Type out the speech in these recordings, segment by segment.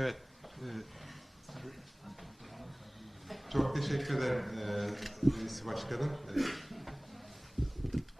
Evet. Ee, Çok teşekkür ederim e, Reis Başkanım. Ee,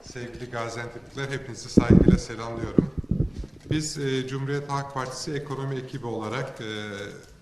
Sevgili Gaziantep'liler hepinizi saygıyla selamlıyorum. Biz e, Cumhuriyet Halk Partisi ekonomi ekibi olarak e,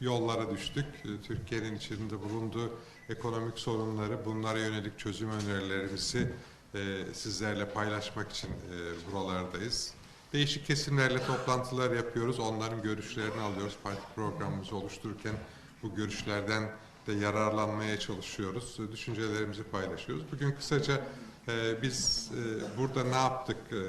yollara düştük. E, Türkiye'nin içinde bulunduğu ekonomik sorunları, bunlara yönelik çözüm önerilerimizi e, sizlerle paylaşmak için e, buralardayız. Değişik kesimlerle toplantılar yapıyoruz. Onların görüşlerini alıyoruz. Parti programımızı oluştururken bu görüşlerden de yararlanmaya çalışıyoruz. Düşüncelerimizi paylaşıyoruz. Bugün kısaca e, biz e, burada ne yaptık e,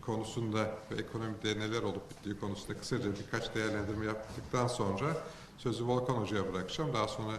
konusunda ve ekonomide neler olup bittiği konusunda kısaca birkaç değerlendirme yaptıktan sonra sözü Volkan Hoca'ya bırakacağım. Daha sonra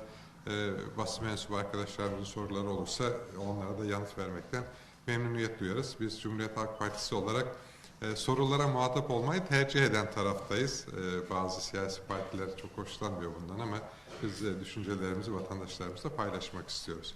e, basın mensubu arkadaşlarımızın soruları olursa onlara da yanıt vermekten memnuniyet duyarız. Biz Cumhuriyet Halk Partisi olarak e, sorulara muhatap olmayı tercih eden taraftayız. E, bazı siyasi partiler çok hoşlanmıyor bundan ama biz e, düşüncelerimizi vatandaşlarımızla paylaşmak istiyoruz.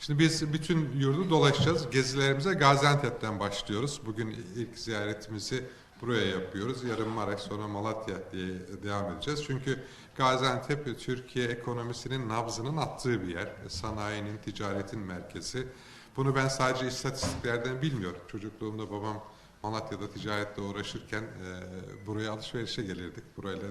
Şimdi biz bütün yurdu dolaşacağız. Gezilerimize Gaziantep'ten başlıyoruz. Bugün ilk ziyaretimizi buraya yapıyoruz. Yarın Maraş sonra Malatya diye devam edeceğiz. Çünkü Gaziantep Türkiye ekonomisinin nabzının attığı bir yer. Sanayinin, ticaretin merkezi. Bunu ben sadece istatistiklerden bilmiyorum. Çocukluğumda babam Malatya'da ticaretle uğraşırken e, buraya alışverişe gelirdik. Burayla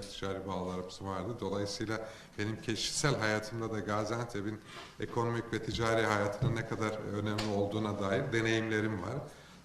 ticari bağlarımız vardı. Dolayısıyla benim kişisel hayatımda da Gaziantep'in ekonomik ve ticari hayatının ne kadar önemli olduğuna dair deneyimlerim var.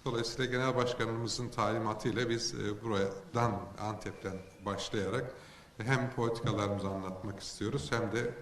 Dolayısıyla Genel Başkanımızın talimatıyla biz e, buradan, Antep'ten başlayarak hem politikalarımızı anlatmak istiyoruz hem de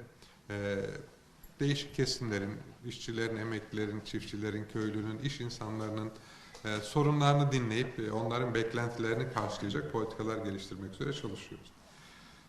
e, değişik kesimlerin, işçilerin, emeklilerin, çiftçilerin, köylünün, iş insanlarının e, sorunlarını dinleyip e, onların beklentilerini karşılayacak politikalar geliştirmek üzere çalışıyoruz.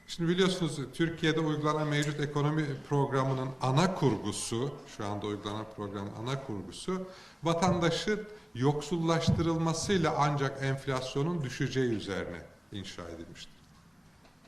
Şimdi biliyorsunuz Türkiye'de uygulanan mevcut ekonomi programının ana kurgusu, şu anda uygulanan programın ana kurgusu vatandaşın yoksullaştırılmasıyla ancak enflasyonun düşeceği üzerine inşa edilmiştir.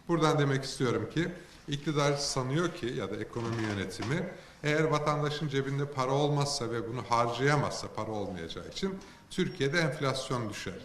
Buradan demek istiyorum ki iktidar sanıyor ki ya da ekonomi yönetimi eğer vatandaşın cebinde para olmazsa ve bunu harcayamazsa para olmayacağı için Türkiye'de enflasyon düşer.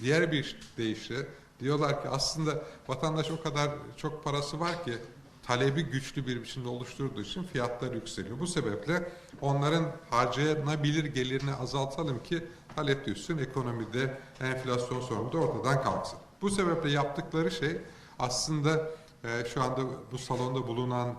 Diğer bir deyişle diyorlar ki aslında vatandaş o kadar çok parası var ki talebi güçlü bir biçimde oluşturduğu için fiyatlar yükseliyor. Bu sebeple onların harcayanabilir gelirini azaltalım ki talep düşsün, ekonomide enflasyon sorunu da ortadan kalksın. Bu sebeple yaptıkları şey aslında e, şu anda bu salonda bulunan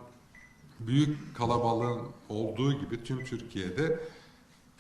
büyük kalabalığın olduğu gibi tüm Türkiye'de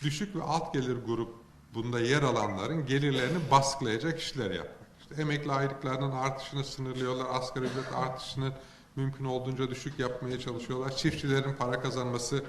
düşük ve alt gelir grubunda yer alanların gelirlerini baskılayacak işler yapmak. İşte emekli aylıklarının artışını sınırlıyorlar, asgari ücret artışını mümkün olduğunca düşük yapmaya çalışıyorlar. Çiftçilerin para kazanması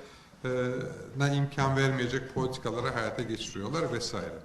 ne imkan vermeyecek politikaları hayata geçiriyorlar vesaire.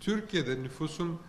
Türkiye'de nüfusun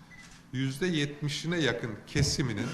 yüzde yetmişine yakın kesiminin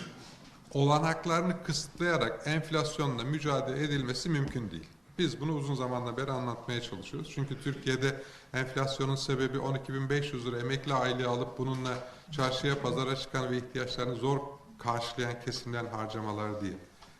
olanaklarını kısıtlayarak enflasyonla mücadele edilmesi mümkün değil. Biz bunu uzun zamandan beri anlatmaya çalışıyoruz. Çünkü Türkiye'de enflasyonun sebebi 12.500 lira emekli aylığı alıp bununla çarşıya pazara çıkan ve ihtiyaçlarını zor karşılayan kesimlerin harcamaları değil.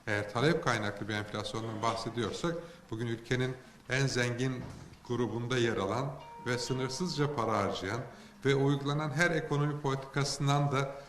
Eğer talep kaynaklı bir enflasyondan bahsediyorsak bugün ülkenin en zengin grubunda yer alan ve sınırsızca para harcayan ve uygulanan her ekonomi politikasından da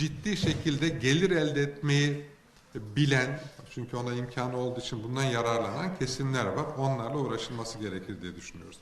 ciddi şekilde gelir elde etmeyi bilen, çünkü ona imkanı olduğu için bundan yararlanan kesimler var. Onlarla uğraşılması gerekir diye düşünüyoruz.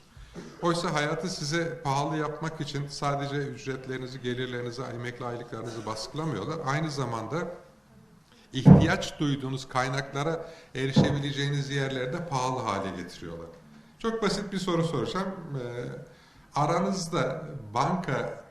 Oysa hayatı size pahalı yapmak için sadece ücretlerinizi, gelirlerinizi, emekli aylıklarınızı baskılamıyorlar. Aynı zamanda ihtiyaç duyduğunuz kaynaklara erişebileceğiniz yerlerde pahalı hale getiriyorlar. Çok basit bir soru soracağım. Ee, aranızda banka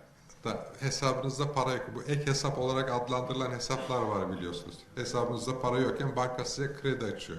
da hesabınızda para yok. Bu ek hesap olarak adlandırılan hesaplar var biliyorsunuz. Hesabınızda para yokken banka size kredi açıyor.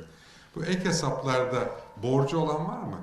Bu ek hesaplarda borcu olan var mı?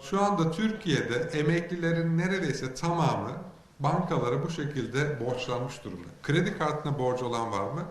Şu anda Türkiye'de emeklilerin neredeyse tamamı bankalara bu şekilde borçlanmış durumda. Kredi kartına borcu olan var mı?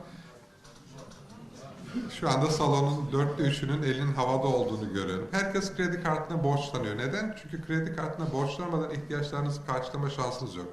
Şu anda salonun dörtte üçünün elinin havada olduğunu görüyorum. Herkes kredi kartına borçlanıyor. Neden? Çünkü kredi kartına borçlanmadan ihtiyaçlarınızı karşılama şansınız yok.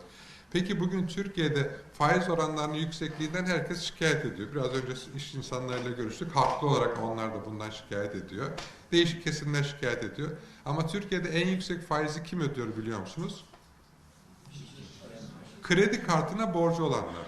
Peki bugün Türkiye'de faiz oranlarının yüksekliğinden herkes şikayet ediyor. Biraz önce iş insanlarıyla görüştük. Haklı olarak onlar da bundan şikayet ediyor. Değişik kesimler şikayet ediyor. Ama Türkiye'de en yüksek faizi kim ödüyor biliyor musunuz? Kredi kartına borcu olanlar.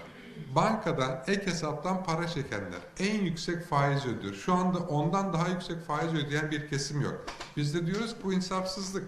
Bankadan, ek hesaptan para çekenler en yüksek faiz ödüyor. Şu anda ondan daha yüksek faiz ödeyen bir kesim yok. Biz de diyoruz ki bu insafsızlık.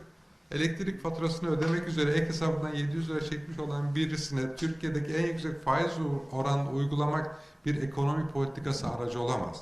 Elektrik faturasını ödemek üzere ek hesabından 700 lira çekmiş olan birisine Türkiye'deki en yüksek faiz oranını uygulamak bir ekonomi politikası aracı olamaz.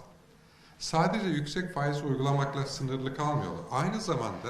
Sadece yüksek faiz uygulamakla sınırlı kalmıyorlar. Aynı zamanda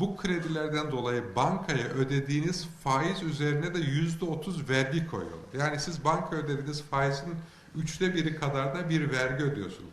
bu kredilerden dolayı bankaya ödediğiniz faiz üzerine de yüzde otuz vergi koyuyorlar. Yani siz banka ödediğiniz faizin üçte biri kadar da bir vergi ödüyorsunuz.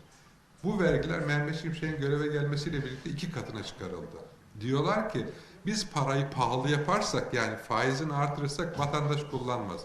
Bu vergiler Mehmet Şimşek'in göreve gelmesiyle birlikte iki katına çıkarıldı. Diyorlar ki biz parayı pahalı yaparsak yani faizini artırırsak vatandaş kullanmaz.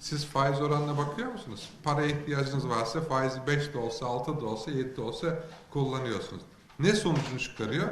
Siz faiz oranına bakıyor musunuz? Paraya ihtiyacınız varsa faizi 5 de olsa, 6 da olsa, 7 de olsa kullanıyorsunuz. Ne sonucunu çıkarıyor?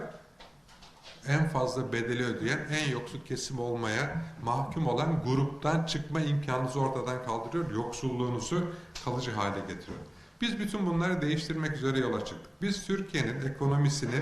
En fazla bedeli ödeyen, en yoksul kesim olmaya mahkum olan gruptan çıkma imkanınızı ortadan kaldırıyor, yoksulluğunuzu kalıcı hale getiriyor. Biz bütün bunları değiştirmek üzere yola çıktık. Biz Türkiye'nin ekonomisini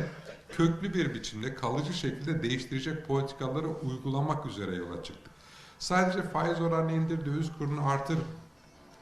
köklü bir biçimde kalıcı şekilde değiştirecek politikaları uygulamak üzere yola çıktık. Sadece faiz oranını indir, döviz kurunu artır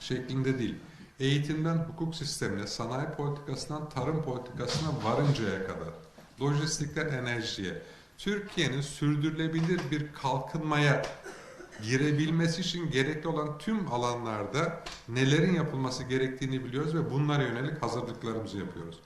şeklinde değil. Eğitimden hukuk sistemine, sanayi politikasından tarım politikasına varıncaya kadar lojistikten enerjiye, Türkiye'nin sürdürülebilir bir kalkınmaya girebilmesi için gerekli olan tüm alanlarda nelerin yapılması gerektiğini biliyoruz ve bunlara yönelik hazırlıklarımızı yapıyoruz.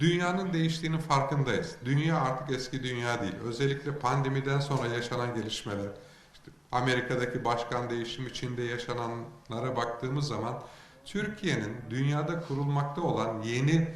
Dünyanın değiştiğinin farkındayız. Dünya artık eski dünya değil. Özellikle pandemiden sonra yaşanan gelişmeler, işte Amerika'daki başkan değişimi, Çin'de yaşananlara baktığımız zaman Türkiye'nin dünyada kurulmakta olan yeni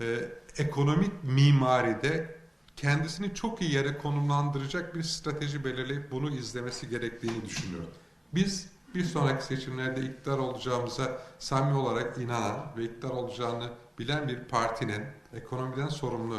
e, ekonomik mimaride kendisini çok iyi yere konumlandıracak bir strateji belirleyip bunu izlemesi gerektiğini düşünüyorum. Biz bir sonraki seçimlerde iktidar olacağımıza samimi olarak inanan ve iktidar olacağını bilen bir partinin ekonomiden sorumlu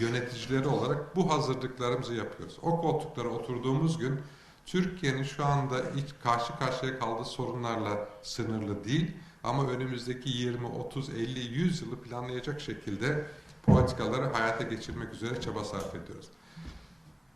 yöneticileri olarak bu hazırlıklarımızı yapıyoruz. O koltuklara oturduğumuz gün Türkiye'nin şu anda iç karşı karşıya kaldığı sorunlarla sınırlı değil ama önümüzdeki 20, 30, 50, 100 yılı planlayacak şekilde politikaları hayata geçirmek üzere çaba sarf ediyoruz.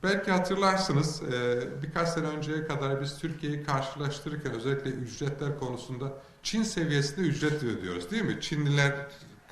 Belki hatırlarsınız e, birkaç sene önceye kadar biz Türkiye'yi karşılaştırırken özellikle ücretler konusunda Çin seviyesinde ücret ödüyoruz değil mi? Çinliler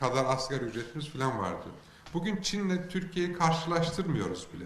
kadar asgari ücretimiz falan vardı. Bugün Çin'le Türkiye'yi karşılaştırmıyoruz bile.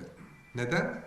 Neden?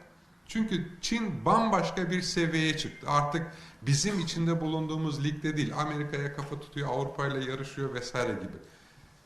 Çünkü Çin bambaşka bir seviyeye çıktı. Artık bizim içinde bulunduğumuz ligde değil. Amerika'ya kafa tutuyor, Avrupa ile yarışıyor vesaire gibi.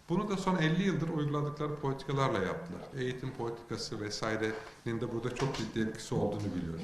Bunu da son 50 yıldır uyguladıkları politikalarla yaptılar. Eğitim politikası vesairenin de burada çok ciddi etkisi olduğunu biliyorum.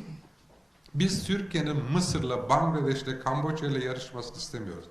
Biz Türkiye'nin Mısır'la, Bangladeş'le, Kamboçya ile yarışmasını istemiyoruz.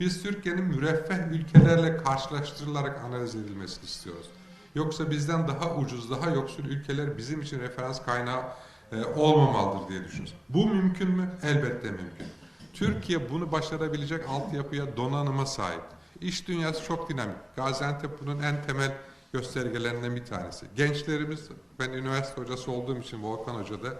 Biz Türkiye'nin müreffeh ülkelerle karşılaştırılarak analiz edilmesini istiyoruz. Yoksa bizden daha ucuz, daha yoksul ülkeler bizim için referans kaynağı e, olmamalıdır diye düşünüyoruz. Bu mümkün mü? Elbette mümkün. Türkiye bunu başarabilecek altyapıya, donanıma sahip. İş dünyası çok dinamik. Gaziantep bunun en temel göstergelerinden bir tanesi. Gençlerimiz, ben üniversite hocası olduğum için Volkan Hoca'da,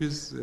biz e,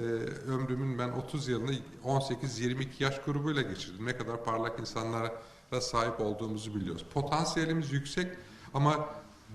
ömrümün ben 30 yılını 18-22 yaş grubuyla geçirdim. Ne kadar parlak insanlara sahip olduğumuzu biliyoruz. Potansiyelimiz yüksek ama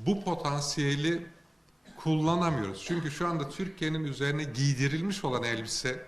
bu potansiyeli kullanamıyoruz. Çünkü şu anda Türkiye'nin üzerine giydirilmiş olan elbise,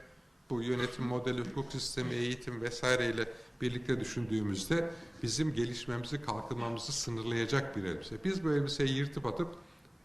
bu yönetim modeli, hukuk sistemi, eğitim vesaireyle birlikte düşündüğümüzde bizim gelişmemizi, kalkınmamızı sınırlayacak bir elbise. Biz bu elbiseyi yırtıp atıp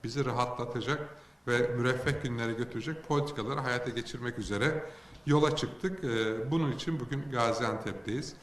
bizi rahatlatacak ve müreffeh günlere götürecek politikaları hayata geçirmek üzere yola çıktık. Ee, bunun için bugün Gaziantep'teyiz.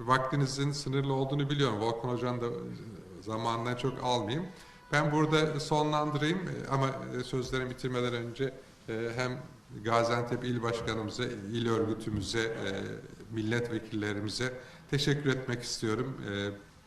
Vaktinizin sınırlı olduğunu biliyorum. Volkan Hoca'nın da zamanından çok almayayım. Ben burada sonlandırayım e, ama e, sözlerimi bitirmeden önce e, hem Gaziantep İl Başkanımıza, il örgütümüze, milletvekillerimize teşekkür etmek istiyorum.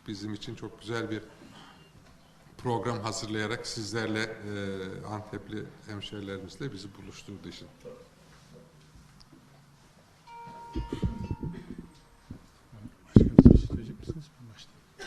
Bizim için çok güzel bir program hazırlayarak sizlerle Antepli hemşerilerimizle bizi buluşturduğu için.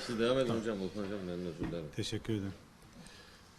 Siz devam edin hocam. Volkan hocam ben özür dilerim. Teşekkür ederim.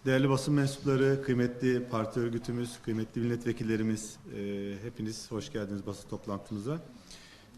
Değerli basın mensupları, kıymetli parti örgütümüz, kıymetli milletvekillerimiz, e, hepiniz hoş geldiniz basın toplantımıza.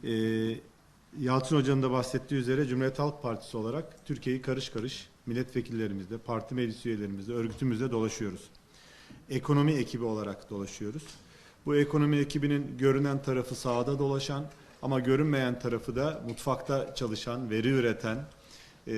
E, Yalçın Hoca'nın da bahsettiği üzere Cumhuriyet Halk Partisi olarak Türkiye'yi karış karış milletvekillerimizle, parti meclis üyelerimizle, örgütümüzle dolaşıyoruz. Ekonomi ekibi olarak dolaşıyoruz. Bu ekonomi ekibinin görünen tarafı sahada dolaşan Ama görünmeyen tarafı da mutfakta çalışan, veri üreten, e,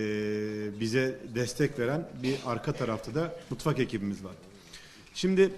bize destek veren bir arka tarafta da mutfak ekibimiz var. Şimdi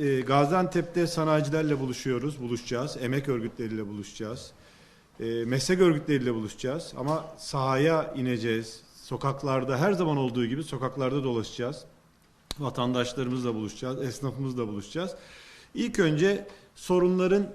e, Gaziantep'te sanayicilerle buluşuyoruz, buluşacağız. Emek örgütleriyle buluşacağız. E, meslek örgütleriyle buluşacağız. Ama sahaya ineceğiz. Sokaklarda her zaman olduğu gibi sokaklarda dolaşacağız. Vatandaşlarımızla buluşacağız, esnafımızla buluşacağız. İlk önce sorunların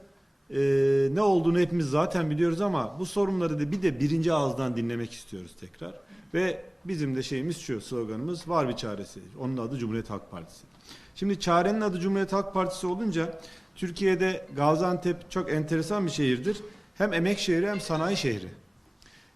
e, ne olduğunu hepimiz zaten biliyoruz ama bu sorunları da bir de birinci ağızdan dinlemek istiyoruz tekrar. Ve bizim de şeyimiz şu sloganımız var bir çaresi. Onun adı Cumhuriyet Halk Partisi. Şimdi çarenin adı Cumhuriyet Halk Partisi olunca Türkiye'de Gaziantep çok enteresan bir şehirdir. Hem emek şehri hem sanayi şehri.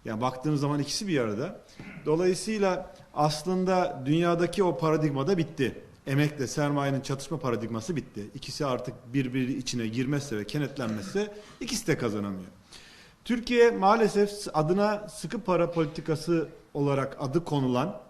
Yani baktığınız zaman ikisi bir arada. Dolayısıyla aslında dünyadaki o paradigma da bitti. Emekle sermayenin çatışma paradigması bitti. İkisi artık birbiri içine girmezse ve kenetlenmezse ikisi de kazanamıyor. Türkiye maalesef adına sıkı para politikası olarak adı konulan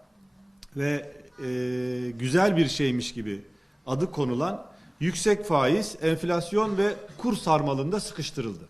ve e, güzel bir şeymiş gibi adı konulan yüksek faiz, enflasyon ve kur sarmalında sıkıştırıldı.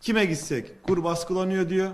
Kime gitsek kur baskılanıyor diyor.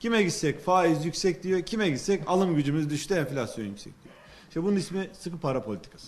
Kime gitsek faiz yüksek diyor. Kime gitsek alım gücümüz düştü, enflasyon yüksek diyor. İşte bunun ismi sıkı para politikası.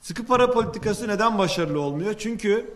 Sıkı para politikası neden başarılı olmuyor? Çünkü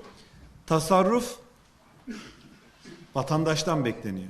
tasarruf vatandaştan bekleniyor.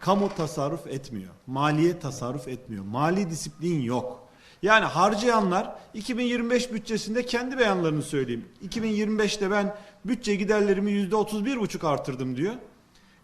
Kamu tasarruf etmiyor. Maliye tasarruf etmiyor. Mali disiplin yok. Yani harcayanlar 2025 bütçesinde kendi beyanlarını söyleyeyim. 2025'te ben bütçe giderlerimi %31,5 artırdım diyor.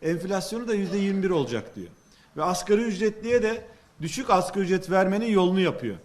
Enflasyonu da %21 olacak diyor. Ve asgari ücretliye de düşük asgari ücret vermenin yolunu yapıyor.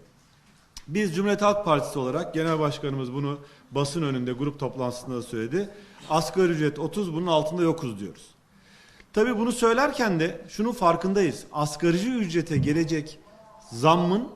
Biz Cumhuriyet Halk Partisi olarak genel başkanımız bunu basın önünde grup toplantısında da söyledi. Asgari ücret 30 bunun altında yokuz diyoruz. Tabii bunu söylerken de şunun farkındayız. Asgari ücrete gelecek zammın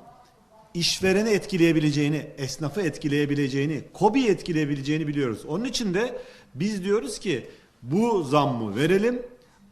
işvereni etkileyebileceğini, esnafı etkileyebileceğini, KOBİ'yi etkileyebileceğini biliyoruz. Onun için de biz diyoruz ki bu zammı verelim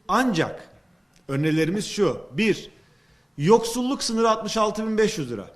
ancak önerilerimiz şu. Bir, yoksulluk sınırı 66.500 lira.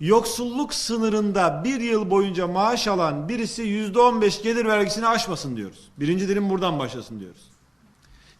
Yoksulluk sınırında bir yıl boyunca maaş alan birisi %15 gelir vergisini aşmasın diyoruz. Birinci dilim buradan başlasın diyoruz.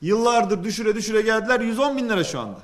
Yıllardır düşüre düşüre geldiler 110 bin lira şu anda.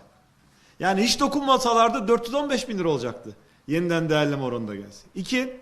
Yani hiç dokunmasalardı 415 bin lira olacaktı. Yeniden değerleme oranında gelsin. İki,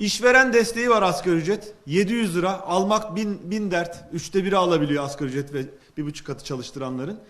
işveren desteği var asgari ücret. 700 lira almak bin, bin dert. Üçte biri alabiliyor asgari ücret ve bir buçuk katı çalıştıranların.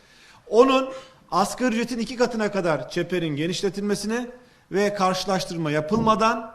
Onun asgari ücretin iki katına kadar çeperin genişletilmesini ve karşılaştırma yapılmadan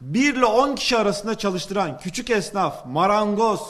1 ile 10 kişi arasında çalıştıran küçük esnaf, marangoz,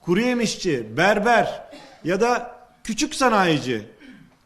kuru yemişçi, berber ya da küçük sanayici,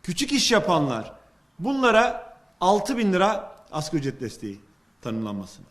küçük iş yapanlar bunlara 6 bin lira asgari ücret desteği tanımlanmasını.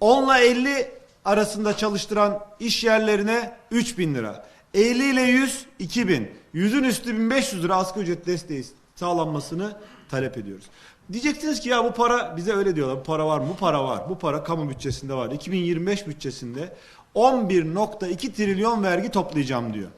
10 ile 50 arasında çalıştıran iş yerlerine 3 bin lira. 50 ile 100 2 bin. 100'ün üstü 1500 lira asgari ücret desteği sağlanmasını talep ediyoruz. Diyeceksiniz ki ya bu para bize öyle diyorlar. Bu para var mı? Bu para var. Bu para kamu bütçesinde var. 2025 bütçesinde 11.2 trilyon vergi toplayacağım diyor.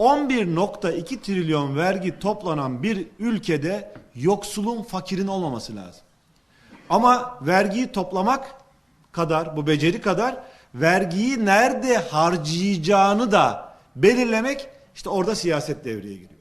11.2 trilyon vergi toplanan bir ülkede yoksulun fakirin olmaması lazım. Ama vergiyi toplamak kadar, bu beceri kadar vergiyi nerede harcayacağını da belirlemek işte orada siyaset devreye giriyor.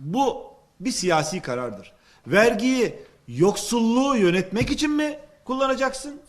Bu bir siyasi karardır. Vergiyi yoksulluğu yönetmek için mi kullanacaksın?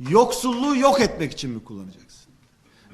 Yoksulluğu yok etmek için mi kullanacaksın?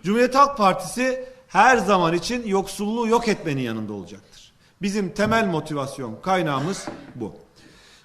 Cumhuriyet Halk Partisi her zaman için yoksulluğu yok etmenin yanında olacaktır. Bizim temel motivasyon kaynağımız bu.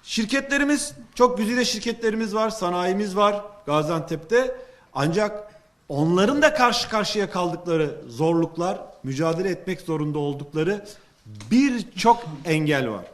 Şirketlerimiz çok güzide şirketlerimiz var, sanayimiz var Gaziantep'te. Ancak onların da karşı karşıya kaldıkları zorluklar, mücadele etmek zorunda oldukları birçok engel var.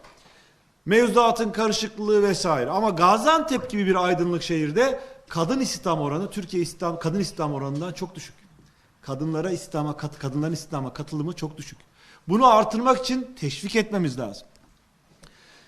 Mevzuatın karışıklığı vesaire. Ama Gaziantep gibi bir aydınlık şehirde kadın istihdam oranı Türkiye istihdam kadın istihdam oranından çok düşük. Kadınlara istihdama kat, kadınların istihdama katılımı çok düşük. Bunu artırmak için teşvik etmemiz lazım.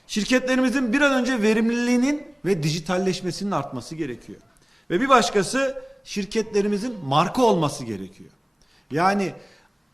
Şirketlerimizin bir an önce verimliliğinin ve dijitalleşmesinin artması gerekiyor. Ve bir başkası şirketlerimizin marka olması gerekiyor. Yani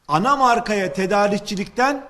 ana markaya tedarikçilikten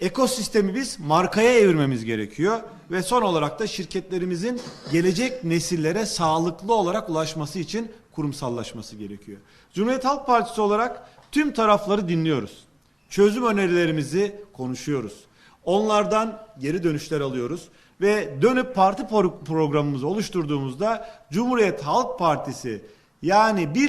ekosistemi biz markaya evirmemiz gerekiyor. Ve son olarak da şirketlerimizin gelecek nesillere sağlıklı olarak ulaşması için kurumsallaşması gerekiyor. Cumhuriyet Halk Partisi olarak tüm tarafları dinliyoruz. Çözüm önerilerimizi konuşuyoruz. Onlardan geri dönüşler alıyoruz ve dönüp parti pro- programımızı oluşturduğumuzda Cumhuriyet Halk Partisi yani bir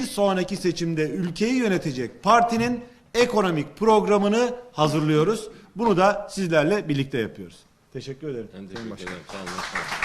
sonraki seçimde ülkeyi yönetecek partinin ekonomik programını hazırlıyoruz. Bunu da sizlerle birlikte yapıyoruz. Teşekkür ederim. Ben teşekkür ederim. Sağ olun. Sağ olun.